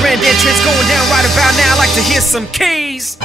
grand entrance going down right about now. I like to hear some keys.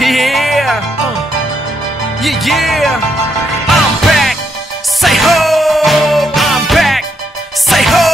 Yeah. Uh. Yeah, yeah. I'm back. Say ho. I'm back. Say ho.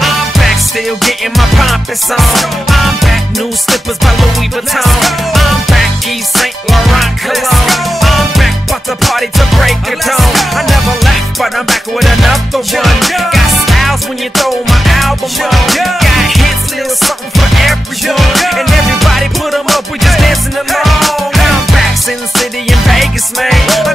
I'm back. Still getting my pompous on. I'm back. New slippers by Louis Vuitton. I'm back. Yves Saint Laurent cologne. I'm back. About the party to break it dawn. I never left, but I'm back with another one. Got styles when you throw my album on.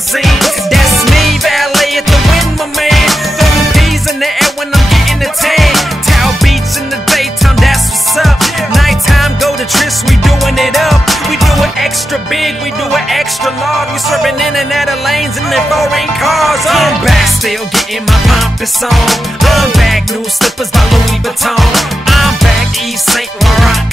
Magazines. That's me, valet at the Wynn, my man. Throwing peas in the air when I'm getting the tan. Tao Beach in the daytime, that's what's up. Nighttime, go to Tryst, we doing it up. We do it extra big, we do it extra large. We serving in and out of lanes in the foreign cars. I'm back, still getting my pompous on. I'm back, new slippers by Louis Vuitton. I'm back, Yves Saint Laurent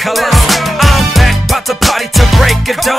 cologne. I'm back, about to party to break it dawn.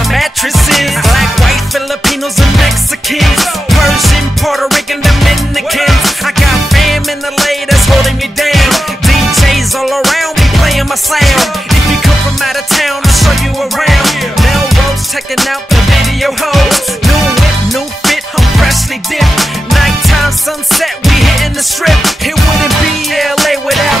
My mattress is. Black, white, Filipinos, and Mexicans. Persian, Puerto Rican, Dominicans. I got fam in the LA that's holding me down. DJs all around me playing my sound. If you come from out of town, I'll show you around. Melrose checking out the video hoes. New whip, new fit, I'm freshly dipped. Nighttime sunset, we hitting the strip. It wouldn't be LA without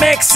Mexicans.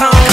Louis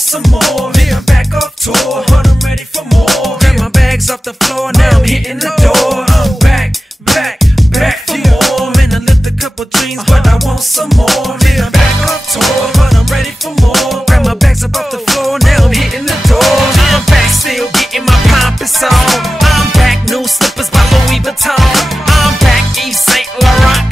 some more. Yeah, I'm back off tour, but I'm ready for more. Grab my bags off the floor, now I'm hitting the door. I'm back, back, back for more. Man, I lived a couple dreams, but I want some more. Yeah, I'm back off tour, but I'm ready for more. Grab my bags up off the floor, now I'm hitting the door. I'm back, still getting my pompous on. I'm back, new slippers by Louis Vuitton. I'm back, Yves Saint Laurent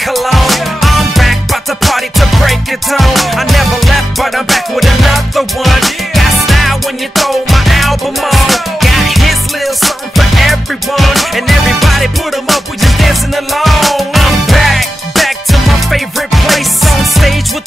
cologne. I'm back, about to party to break it down.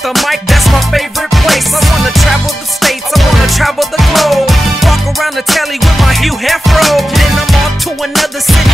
The mic, that's my favorite place. I wanna travel the states, I wanna travel the globe. Walk around the telly with my Hugh Hefro. Then I'm on to another city